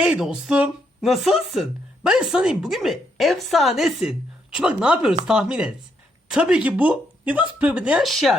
Hey dostum, nasılsın? Ben sanayım bugün bir efsanesin. Çünkü bak ne yapıyoruz tahmin et. Tabii ki bu nüfus piramidinden şey.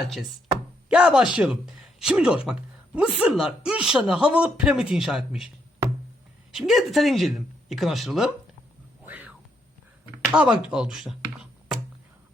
Gel başlayalım. Şimdi George bak Mısırlar 3 tane havalı piramit inşa etmiş. Şimdi gel detaylı inceleyelim. Yakınlaştıralım. Aa bak oldu işte.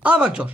Aa bak George.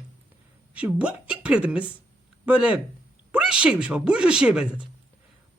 Şimdi bu ilk piramidimiz böyle buraya şeymiş bak. Bu yüzden şeye benzet.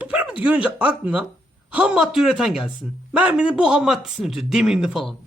Bu piramidi görünce aklına ham madde üreten gelsin. Merminin bu ham maddesini üretiyor. Demirini falan.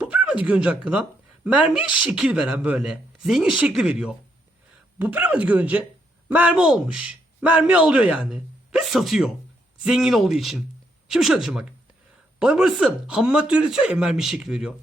Bu piramidi görünce aklına mermiye şekil veren böyle. Zengin şekli veriyor. Bu piramidi görünce mermi olmuş. Mermi alıyor yani. Ve satıyor. Zengin olduğu için. Şimdi şöyle düşün bak. Bana burası ham madde üretiyor ya mermi şekli veriyor.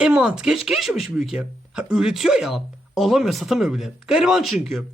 E mantık hiç gelişmemiş bir ülke. Ha, üretiyor ya. Alamıyor satamıyor bile. Gariban çünkü.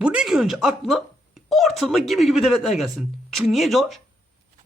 Bunu görünce aklına ortalama gibi gibi devletler gelsin. Çünkü niye George?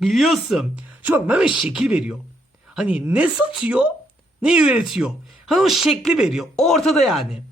Biliyorsun. Şu bak Mehmet şekil veriyor. Hani ne satıyor ne üretiyor. Hani o şekli veriyor. Ortada yani.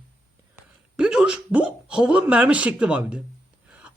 Bir de bu havalı mermi şekli var bir de.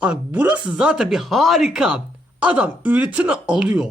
Abi burası zaten bir harika. Adam üretini alıyor.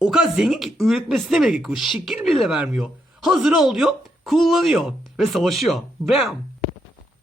O kadar zengin ki üretmesine bile gerek yok. Şekil bile vermiyor. Hazır alıyor, kullanıyor ve savaşıyor. Bam.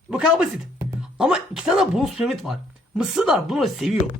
Bu kadar basit. Ama iki tane bonus piramit var. Mısırlar bunu seviyor.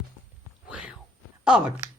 Aa bak.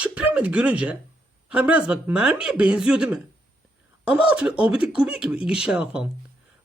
Şu piramidi görünce hani biraz bak mermiye benziyor değil mi? Ama altı abidik gubidik gibi ilginç şeyler falan.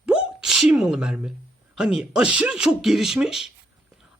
Bu Çin malı mermi. Hani aşırı çok gelişmiş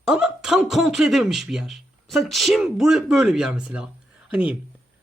ama tam kontrol edememiş bir yer. Mesela Çin böyle bir yer mesela. Hani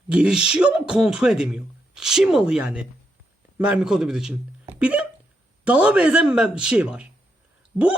gelişiyor ama kontrol edemiyor. Çin malı yani. Mermi kodu için. Bir de daha benzer bir şey var. Bu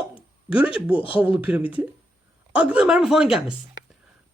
görünce bu havalı piramidi aklına mermi falan gelmesin.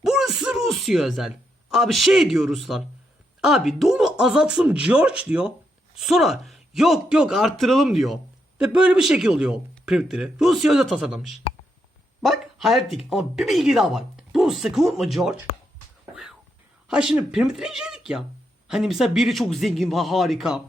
Burası Rusya özel. Abi şey diyor Ruslar. Abi dolu azaltsın George diyor. Sonra yok yok arttıralım diyor. Ve böyle bir şekil oluyor piramitleri. Rusya özel tasarlamış. Bak hayal ama bir bilgi daha var. Bunu sakın unutma George. Ha şimdi piramitleri inceledik ya. Hani mesela biri çok zengin ve harika.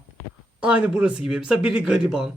Aynı burası gibi. Mesela biri gariban.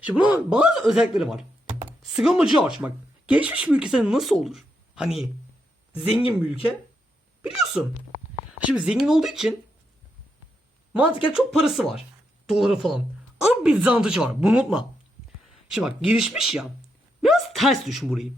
Şimdi bunun bazı özellikleri var. Sigma George bak. Gelişmiş bir ülke senin nasıl olur? Hani zengin bir ülke. Biliyorsun. Şimdi zengin olduğu için mantıken çok parası var. Doları falan. Ama bir dezavantajı var. Bunu unutma. Şimdi bak gelişmiş ya. Biraz ters düşün burayı.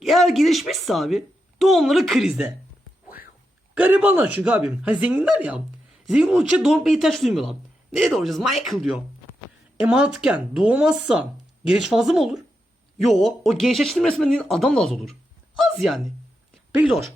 Eğer gelişmişse abi doğumları krizde. Garibanlar çünkü abim. Hani zenginler ya. Zengin oldukça doğurmaya ihtiyaç duymuyorlar. Neye doğuracağız? Michael diyor. E mantıken doğmazsa genç fazla mı olur? Yo o gençleştirmesinden adam da az olur. Az yani. Peki George.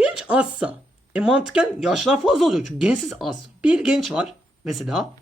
Genç azsa e mantıken yaşlar fazla olacak çünkü gençsiz az. Bir genç var mesela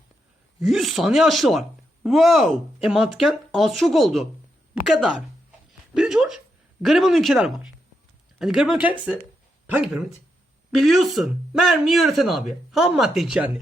100 tane yaşlı var. Wow! E mantıken az çok oldu. Bu kadar. Bir de George gariban ülkeler var. Hani gariban ülke hangisi? Hangi piramit? Biliyorsun. Mermiyi üreten abi. Ham madde yani.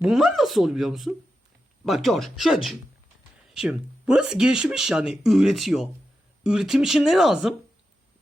Bunlar nasıl oluyor biliyor musun? Bak George şöyle düşün. Şimdi burası gelişmiş yani üretiyor. Üretim için ne lazım?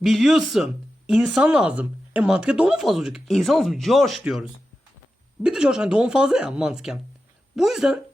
Biliyorsun. insan lazım. E mantıken doğum fazla olacak. İnsan lazım. George diyoruz. Bir de George hani doğum fazla ya mantıken. Bu yüzden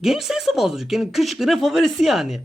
genç sayısı fazla olacak. Yani küçüklerin favorisi yani.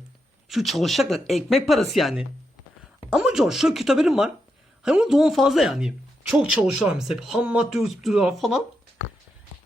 Şu çalışacaklar. Ekmek parası yani. Ama George şöyle kötü haberim var. Hani onun doğum fazla yani. Çok çalışıyorlar mesela. Ham madde üretip duruyorlar falan.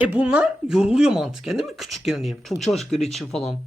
E bunlar yoruluyor mantıken değil mi? Küçükken hani. Çok çalıştıkları için falan.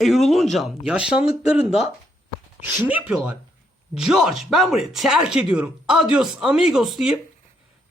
E yorulunca yaşlandıklarında şunu yapıyorlar. George ben burayı terk ediyorum. Adios amigos deyip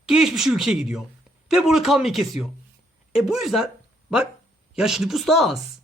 gelişmiş ülkeye gidiyor. Ve burada kalmayı kesiyor. E bu yüzden bak yaş nüfus daha az.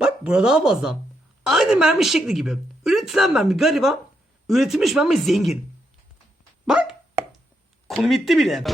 Bak burada daha fazla. Aynı mermi şekli gibi. Üretilen mermi gariban. Üretilmiş mermi zengin. Bak. Konu bitti bile.